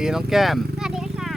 ดีน้องแก้ม สวัสดีค่ะ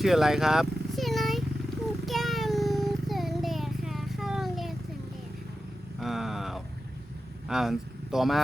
ชื่ออะไรครับ ชื่อน้อยแก้มเสือนเดชค่ะ เข้าโรงเรียนเสือนเดชค่ะ อ้าวอ่าต่อมา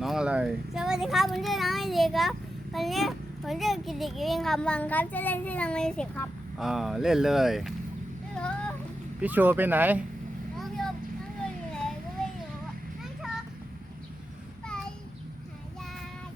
น้องอะไร สวัสดีครับผมชื่อน้องไอเดียครับวันนี้ผมชื่อกิติกิวินคำวังครับชื่อเล่นชื่อน้องมิวสิกครับ อ่า เล่นเลยฮัลโหลพี่โชว์ไปไหน น้องโยมน้องโยมอยู่ไหนก็ไม่รู้อะน้องโชว์ไปหายาย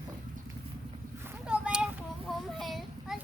น้องโชว์ไปผมผมเห็นว่า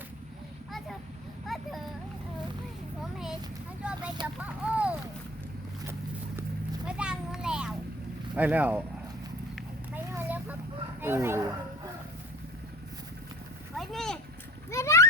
ว่าเธอว่าเธอเออผมเห็นน้องโชว์ไปกับพ่อโอ้ไปดังนู้นแล้ว ไปแล้ว ไปนอนแล้วครับโอ้ไว้นี่ไม่ได้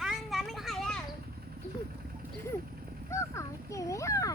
อันนั้นไม่ได้แล้วก็ของกินไม่ได้เหรอ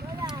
ไม่ได้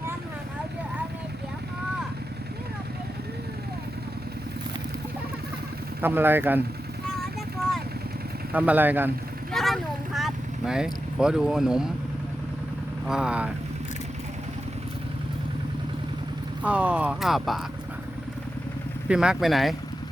ทำหาเอาเยอะเอาเม็ดเดียวพอนี่เราไปเรื่อย ทำอะไรกันๆเราจะก่อนทำอะไรกันเรื่องขนมครับ ไหน ขอดูขนมอ่าอ้ออ้าปาก พี่มาร์กไปไหน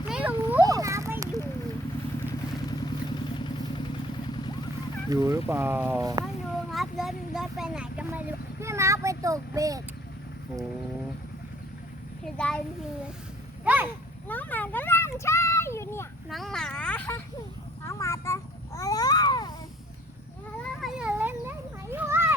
ไม่รู้น้ำไม่อยู่ อยู่หรือเปล่า ไม่รู้ครับเดินเดินไปไหนก็ไม่รู้ พี่มาร์คไปตกเบ็ดโอ้เสียดายจริงเลยเฮ้ยน้องหมาก็นั่งใช่อยู่เนี่ยน้องหมา น้องหมาแต่เออแล้วเขาอย่าเล่นเล่นไหนด้วย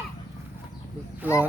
รอ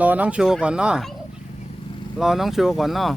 รอน้องโชว์ก่อนเนาะรอน้องโชว์ก่อนเนาะ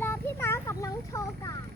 รอพี่ม้ากับน้องโชว์ก่อน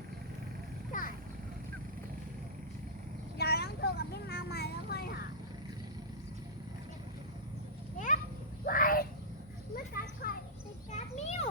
ใช่เดี๋ยวน้องโชว์กับพี่ม้ามาแล้วค่อยหาเด็กไปเมื่อตัดคอยติดแก๊สนิ้ว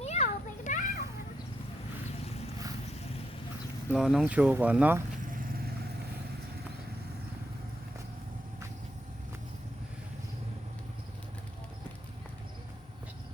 นิ้วไปกันได้รอน้องโชว์ก่อนเนาะ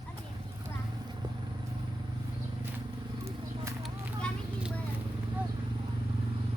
เอาเด็กดีกว่ายังไม่กินเบอร์เลยเออ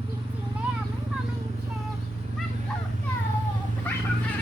จริงๆแล้วมันก็ไม่แชร์มันก็เกิด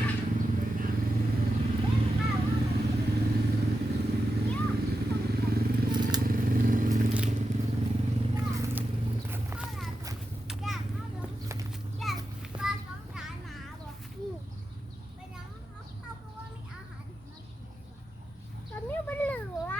ตอนนี้มันเหลือ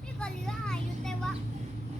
พี่ก็เหลือหายอยู่แต่ว่า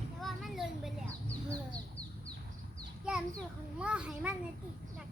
แต่ว่ามันเลินไปแล้วเออแยมสื่อของหม้อให้มันในติดหนัก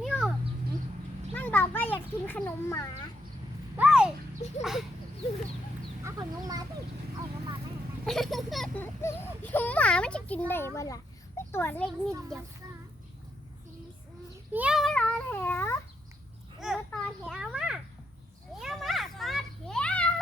นิวมันบอกว่าอยากกินขนมหมา เฮ้ย เอาขนมหมาสิเอาขนมหมาไม่ให้มันขนมหมามันจะกินได้บ้างล่ะตัวเล็กนิดเดียวเนี่ยมารอแถวเออต่อแถวมาเนี่ยมาต่อแถว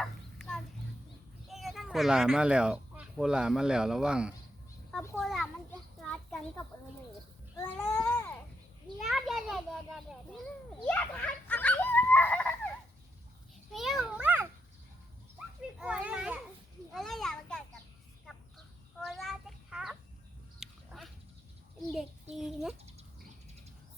โคลามาแล้ว โคลามาแล้วระวัง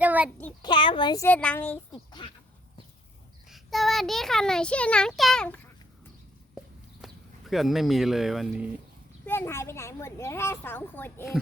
สวัสดีค่ะผมชื่อนางเอสิค่ะสวัสดีค่ะหน่อยชื่อนางแก้มค่ะเพื่อนไม่มีเลยวันนี้ เพื่อนหายไปไหนหมดเหลือแค่สองคนเอง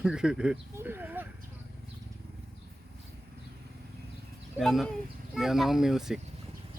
เดี๋ยวน้องเดี๋ยวน้องมิวสิก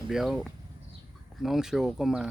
เดี๋ยวน้องโชว์ก็มา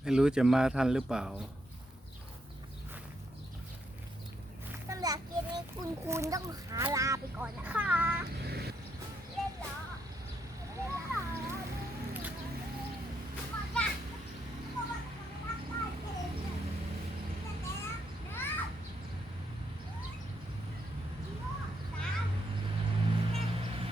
ไม่รู้จะมาทันหรือเปล่าสำหรับเกมนี้คุณคุณต้องหา 看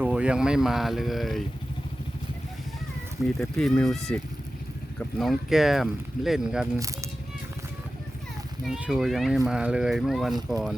ชว์ยังไม่มาเลย มีแต่พี่มิวสิกกับน้องแก้มเล่นกัน น้องโชว์ยังไม่มาเลยเมื่อวันก่อน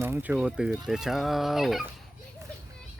น้องโชว์ตื่นแต่เช้า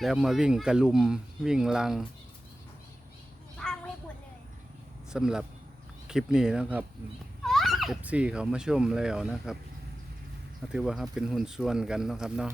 แล้วมาวิ่งกระลุมวิ่งลังสำหรับคลิปนี้นะครับเอฟซีเขามาชมแล้วนะครับถือว่าครับเป็นหุ่นส่วนกันนะครับเนาะ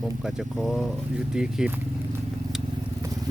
ผมก็จะขอยุติคลิป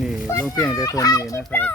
นี่ลงเพียงแต่ตัวนี้นะครับ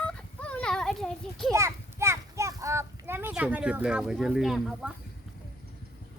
เราเอาใจจะเก็บจับเก็บออกแล้วไม่จับชมคลิปแล้วก็อย่าลืม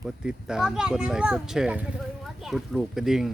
กดติดตาม กดไลค์ กดแชร์ กดลูกกระดิ่ง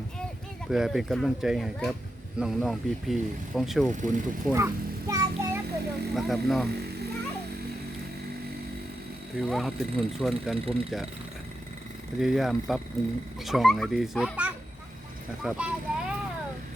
เพื่อเป็นกำลังใจให้กับน้องๆพี่ๆของโชว์คุณทุกคนนะครับเนาะถือว่าเขาเป็นหุ่นส่วนกันผมจะพยายามปรับปรุงช่องให้ดีที่สุด นะครับ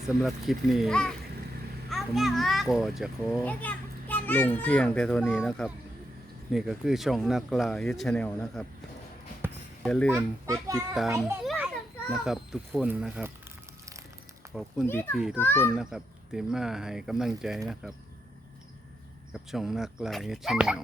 สำหรับคลิปนี้ ผมก็จะขอลงเพียงแต่เท่านี้นะครับ นี่ก็คือช่องนักล่าเฮดชาแนลนะครับ อย่าลืมกดติดตามนะครับทุกคนนะครับ ขอบคุณพี่ๆทุกคนนะครับที่มาให้กำลังใจนะครับ กับช่องนักล่าเฮดชาแนล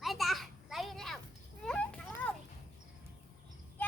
ไปจ้ะไปแล้ว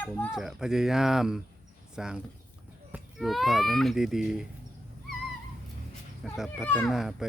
ผมจะพยายามสร้าง รูปภาพนั้นมันดีๆนะครับ พัฒนาไป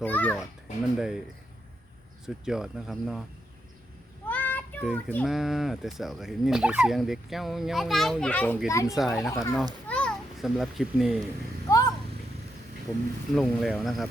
ต่อยอดให้มันได้สุดยอดนะครับเนาะตื่นขึ้นมาแต่เสาก็เห็นยินแต่เสียงเด็กเงี้ยวเงี้ยวเงี้ยวอยู่กองเกดินทรายนะครับเนาะสำหรับคลิปนี้ ผมลงแล้วนะครับ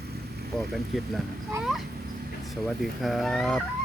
บอกกันคลิปนะสวัสดีครับ